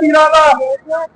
ਵੀਰਾਂ ਦਾ।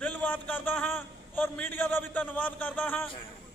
ਦਿਲਵਾਦ ਕਰਦਾ ਹਾਂ ਔਰ ਮੀਡੀਆ ਦਾ ਵੀ ਧੰਨਵਾਦ ਕਰਦਾ ਹਾਂ।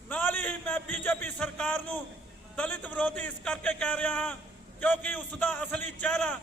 ਨਾਲ ਹੀ ਮੈਂ ਬੀਜੇਪੀ ਸਰਕਾਰ ਨੂੰ ਦਲਿਤ ਵਿਰੋਧੀ ਇਸ ਕਰਕੇ ਕਹਿ ਰਿਹਾ ਹਾਂ ਕਿਉਂਕਿ ਉਸ ਦਾ ਅਸਲੀ ਚਿਹਰਾ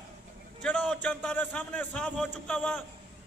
ਜਿਹੜਾ ਉਹ ਜਨਤਾ ਦੇ ਸਾਹਮਣੇ ਸਾਫ਼ ਹੋ ਚੁੱਕਾ ਵਾ,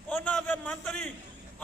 ਉਹਨਾਂ ਦੇ ਮੰਤਰੀ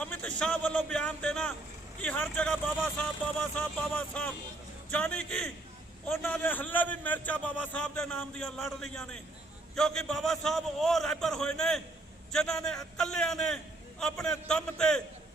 ਅਮਿਤ ਸ਼ਾਹ ਵੱਲੋਂ ਬਿਆਨ ਦੇਣਾ ਕਿ ਹਰ ਜਗ੍ਹਾ ਬਾਬਾ ਸਾਹਿਬ ਬਾਬਾ ਸਾਹਿਬ ਬਾਬਾ ਸਾਹਿਬ। ਜਾਨੀ ਕਿ ਉਹਨਾਂ ਦੇ ਹੱਲੇ ਵੀ ਮਿਰਚਾਂ ਬਾਬਾ ਸਾਹਿਬ ਦੇ ਨਾਮ ਦੀਆਂ ਲੜ ਰਹੀਆਂ ਨੇ। ਕਿਉਂਕਿ ਬਾਬਾ ਸਾਹਿਬ ਉਹ ਰਹਿਬਰ ਹੋਏ ਨੇ, ਜਿਨ੍ਹਾਂ ਨੇ ਇਕੱਲਿਆਂ ਨੇ ਆਪਣੇ ਦਮ ਤੇ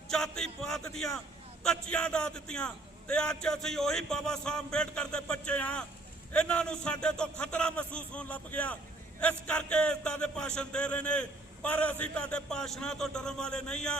ਜਾਤੀ ਪਾਤ ਦੀਆਂ ਕੱਚੀਆਂ ਡਾ ਦਿੱਤੀਆਂ। ਤੇ ਅੱਜ ਅਸੀਂ ਉਹੀ ਬਾਬਾ ਸਾਹਿਬ ਅੰਬੇਡਕਰ ਦੇ ਬੱਚੇ ਹਾਂ। ਇਹਨਾਂ ਨੂੰ ਸਾਡੇ ਤੋਂ ਖਤਰਾ ਮਹਿਸੂਸ ਹੋਣ ਲੱਗ ਗਿਆ। ਇਸ ਕਰਕੇ ਇਦਾਂ ਦੇ ਭਾਸ਼ਣ ਦੇ ਰਹੇ ਨੇ। ਪਰ ਅਸੀਂ ਤੁਹਾਡੇ ਭਾਸ਼ਣਾਂ ਤੋਂ ਡਰਨ ਵਾਲੇ ਨਹੀਂ ਆ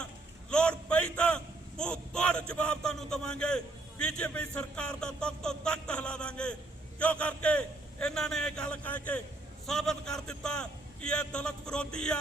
ਲੋੜ ਪਈ ਤਾਂ ਮੂੰਹ ਤੋੜ ਜਵਾਬ ਤੁਹਾਨੂੰ ਦਵਾਂਗੇ। ਬੀਜੇਪੀ ਸਰਕਾਰ ਦਾ ਤਖਤ ਤੋਂ ਤਖਤ ਹਿਲਾ ਦਾਂਗੇ। ਕਿਉਂ ਕਰਕੇ? ਇਹਨਾਂ ਨੇ ਇਹ ਗੱਲ ਕਹਿ ਕੇ ਸਾਬਤ ਕਰ ਦਿੱਤਾ ਕਿ ਇਹ ਦਲਿਤ ਵਿਰੋਧੀ ਆ।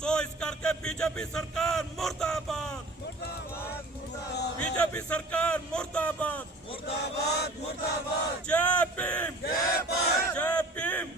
ਸੋ ਇਸ ਕਰਕੇ ਬੀਜੇਪੀ ਸਰਕਾਰ ਮੁਰਦਾਬਾਦ। ਮੁਰਦਾਬਾਦ ਮੁਰਦਾਬਾਦ। ਬੀਜੇਪੀ ਸਰਕਾਰ ਮੁਰਦਾਬਾਦ। ਮੁਰਦਾਬਾਦ ਮੁਰਦਾਬਾਦ। ਜੈ ਭੀਮ। ਜੈ ਭਾਰਤ। ਜੈ ਭੀਮ।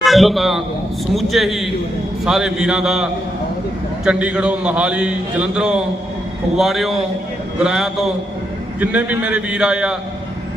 ਪਹਿਲਾਂ ਤਾਂ ਸਮੁੱਚੇ ਹੀ ਸਾਰੇ ਵੀਰਾਂ ਦਾ ਚੰਡੀਗੜ੍ਹੋਂ ਮਹਾਲੀ ਜਲੰਧਰੋਂ ਫਗਵਾੜਿਓਂ ਗੁਰਾਇਆਂ ਤੋਂ ਜਿੰਨੇ ਵੀ ਮੇਰੇ ਵੀਰ ਆਏ ਆ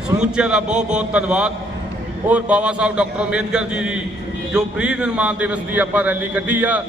ਸਮੁੱਚੇ ਦਾ ਬਹੁਤ ਬਹੁਤ ਧੰਨਵਾਦ। ਔਰ ਬਾਬਾ ਸਾਹਿਬ ਡਾਕਟਰ ਅੰਬੇਦਕਰ ਜੀ ਦੀ ਜੋ ਪ੍ਰੀ ਨਿਰਮਾਣ ਦਿਵਸ ਦੀ ਆਪਾਂ ਰੈਲੀ ਕੱਢੀ ਆ,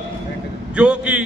ਜੋ ਕਿ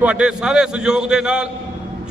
ਤੁਹਾਡੇ ਸਾਰੇ ਸਹਿਯੋਗ ਦੇ ਨਾਲ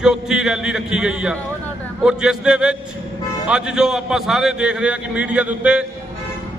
ਚੌਥੀ ਰੈਲੀ ਰੱਖੀ ਗਈ ਆ। ਔਰ ਜਿਸ ਦੇ ਵਿੱਚ ਅੱਜ ਜੋ ਆਪਾਂ ਸਾਰੇ ਦੇਖ ਰਹੇ ਆ ਕਿ ਮੀਡੀਆ ਦੇ ਉੱਤੇ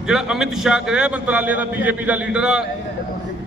ਜਿਹੜਾ ਅਮਿਤ ਸ਼ਾਹ ਗ੍ਰਹਿ ਮੰਤਰਾਲੇ ਦਾ ਬੀਜੇਪੀ ਦਾ ਲੀਡਰ ਆ,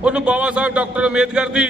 ਉਹਨੂੰ ਬਾਬਾ ਸਾਹਿਬ ਡਾਕਟਰ ਅੰਬੇਦਕਰ ਦੀ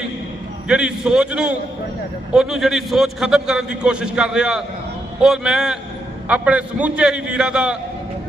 ਜਿਹੜੀ ਸੋਚ ਨੂੰ, ਉਹਨੂੰ ਜਿਹੜੀ ਸੋਚ ਖਤਮ ਕਰਨ ਦੀ ਕੋਸ਼ਿਸ਼ ਕਰ ਰਿਹਾ। ਔਰ ਮੈਂ ਆਪਣੇ ਸਮੂਚੇ ਹੀ ਵੀਰਾਂ ਦਾ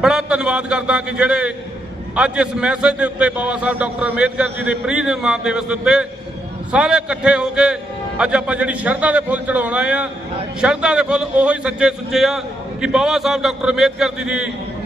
ਬੜਾ ਧੰਨਵਾਦ ਕਰਦਾ ਕਿ ਜਿਹੜੇ ਅੱਜ ਇਸ ਮੈਸੇਜ ਦੇ ਉੱਤੇ ਬਾਬਾ ਸਾਹਿਬ ਡਾਕਟਰ ਅੰਬੇਦਕਰ ਜੀ ਦੇ ਪ੍ਰੀ ਨਿਰਮਾਣ ਦਿਵਸ ਦੇ ਉੱਤੇ ਸਾਰੇ ਇਕੱਠੇ ਹੋ ਕੇ ਅੱਜ ਆਪਾਂ ਜਿਹੜੀ ਸ਼ਰਧਾ ਦੇ ਫੁੱਲ ਚੜਾਉਣਾ ਆ ਸ਼ਰਧਾ ਦੇ ਫੁੱਲ ਉਹੋ ਹੀ ਸੱਚੇ ਸੁੱਚੇ ਆ ਕਿ ਬਾਬਾ ਸਾਹਿਬ ਡਾਕਟਰ ਅੰਬੇਦਕਰ ਜੀ ਦੀ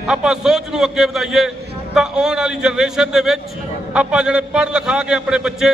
ਆਪਾਂ ਸੋਚ ਨੂੰ ਅੱਗੇ ਵਧਾਈਏ ਤਾਂ ਆਉਣ ਵਾਲੀ ਜਨਰੇਸ਼ਨ ਦੇ ਵਿੱਚ ਆਪਾਂ ਜਿਹੜੇ ਪੜ੍ਹ ਲਿਖਾ ਕੇ ਆਪਣੇ ਬੱਚੇ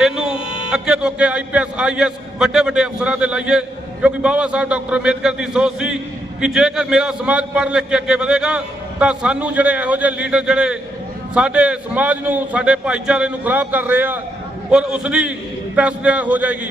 ਇਹਨੂੰ ਅੱਗੇ ਤੋਂ ਅੱਗੇ ਆਈਪੀਐਸ ਆਈਐਸ ਵੱਡੇ ਵੱਡੇ ਅਫਸਰਾਂ ਤੇ ਲਾਈਏ ਕਿਉਂਕਿ ਬਾਬਾ ਸਾਹਿਬ ਡਾਕਟਰ ਅੰਬੇਦਕਰ ਦੀ ਸੋਚ ਸੀ ਕਿ ਜੇਕਰ ਮੇਰਾ ਸਮਾਜ ਪੜ੍ਹ ਲਿਖ ਕੇ ਅੱਗੇ ਵਧੇਗਾ, ਤਾਂ ਸਾਨੂੰ ਜਿਹੜੇ ਇਹੋ ਜਿਹੇ ਲੀਡਰ ਜਿਹੜੇ ਸਾਡੇ ਸਮਾਜ ਨੂੰ, ਸਾਡੇ ਭਾਈਚਾਰੇ ਨੂੰ ਖਰਾਬ ਕਰ ਰਹੇ ਆ, ਔਰ ਉਸ ਦੀ ਤਸਦੀਕ ਹੋ ਜਾਏਗੀ।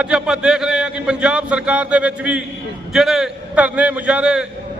ਅੱਜ ਆਪਾਂ ਦੇਖ ਰਹੇ ਹਾਂ ਕਿ ਪੰਜਾਬ ਸਰਕਾਰ ਦੇ ਵਿੱਚ ਵੀ ਜਿਹੜੇ ਧਰਨੇ ਮੁਜ਼ਾਹਰੇ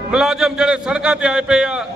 ਮੁਲਾਜ਼ਮ ਜਿਹੜੇ ਸੜਕਾਂ ਤੇ ਆਏ ਪਏ ਆ,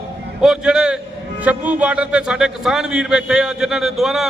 ਔਰ ਜਿਹੜੇ ਸ਼ੱਭੂ ਬਾਰਡਰ ਤੇ ਸਾਡੇ ਕਿਸਾਨ ਵੀਰ ਬੈਠੇ ਆ, ਜਿਨ੍ਹਾਂ ਨੇ ਦੁਆਰਾ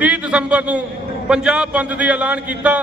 30 ਦਸੰਬਰ ਨੂੰ ਪੰਜਾਬ ਬੰਦ ਦੀ ਐਲਾਨ ਕੀਤਾ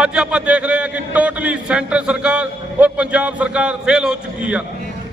ਅੱਜ ਆਪਾਂ ਦੇਖ ਰਹੇ ਹਾਂ ਕਿ ਟੋਟਲੀ ਸੈਂਟਰ ਸਰਕਾਰ ਔਰ ਪੰਜਾਬ ਸਰਕਾਰ ਫੇਲ ਹੋ ਚੁੱਕੀ ਆ।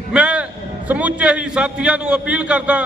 ਮੈਂ ਸਮੁੱਚੇ ਹੀ ਸਾਥੀਆਂ ਨੂੰ ਅਪੀਲ ਕਰਦਾ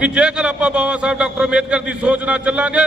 ਕਿ ਜੇਕਰ ਆਪਾਂ ਬਾਬਾ ਸਾਹਿਬ ਡਾਕਟਰ ਅੰਬੇਦਕਰ ਦੀ ਸੋਚ ਨਾਲ ਚੱਲਾਂਗੇ,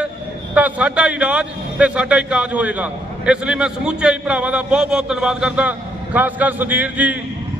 ਤਾਂ ਸਾਡਾ ਹੀ ਰਾਜ ਤੇ ਸਾਡਾ ਹੀ ਕਾਜ ਹੋਏਗਾ। ਇਸ ਲਈ ਮੈਂ ਸਮੁੱਚੇ ਹੀ ਭਰਾਵਾਂ ਦਾ ਬਹੁਤ ਬਹੁਤ ਧੰਨਵਾਦ ਕਰਦਾ। ਖਾਸ ਕਰ ਸੁਧੀਰ ਜੀ,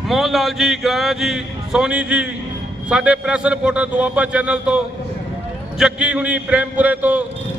ਮੋਹਨ ਲਾਲ ਜੀ, ਗਰਾਇਆ ਜੀ, ਸੋਨੀ ਜੀ, ਸਾਡੇ ਪ੍ਰੈਸ ਰਿਪੋਰਟਰ ਦੁਆਬਾ ਚੈਨਲ ਤੋਂ, ਜੱਗੀ ਹੁਣੀ ਪ੍ਰੇਮਪੁਰੇ ਤੋਂ,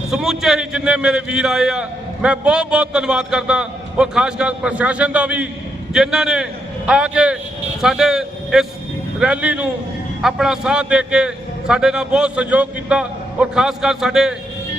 ਸਮੁੱਚੇ ਹੀ ਜਿੰਨੇ ਮੇਰੇ ਵੀਰ ਆਏ ਆ ਮੈਂ ਬਹੁਤ ਬਹੁਤ ਧੰਨਵਾਦ ਕਰਦਾ ਔਰ ਖਾਸ ਕਰ ਪ੍ਰਸ਼ਾਸਨ ਦਾ ਵੀ, ਜਿਨ੍ਹਾਂ ਨੇ ਆ ਕੇ ਸਾਡੇ ਇਸ ਰੈਲੀ ਨੂੰ ਆਪਣਾ ਸਾਥ ਦੇ ਕੇ ਸਾਡੇ ਨਾਲ ਬਹੁਤ ਸਹਿਯੋਗ ਕੀਤਾ ਔਰ ਖਾਸ ਕਰ ਸਾਡੇ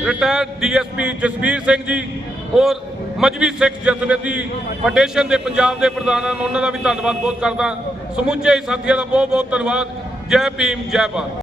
ਰਿਟਾਇਰਡ ਡੀਐਸਪੀ ਜਸਬੀਰ ਸਿੰਘ ਜੀ ਔਰ ਮਜਬੀ ਸਿੱਖ ਜਥੇਬੰਦੀ ਫੈਡਰੇਸ਼ਨ ਦੇ ਪੰਜਾਬ ਦੇ ਪ੍ਰਧਾਨ ਹਨ ਉਹਨਾਂ ਦਾ ਵੀ ਧੰਨਵਾਦ ਬਹੁਤ ਕਰਦਾ। ਸਮੁੱਚੇ ਹੀ ਸਾਥੀਆਂ ਦਾ ਬਹੁਤ ਬਹੁਤ ਧੰਨਵਾਦ। ਜੈ ਭੀਮ, ਜੈ ਭਾਰਤ।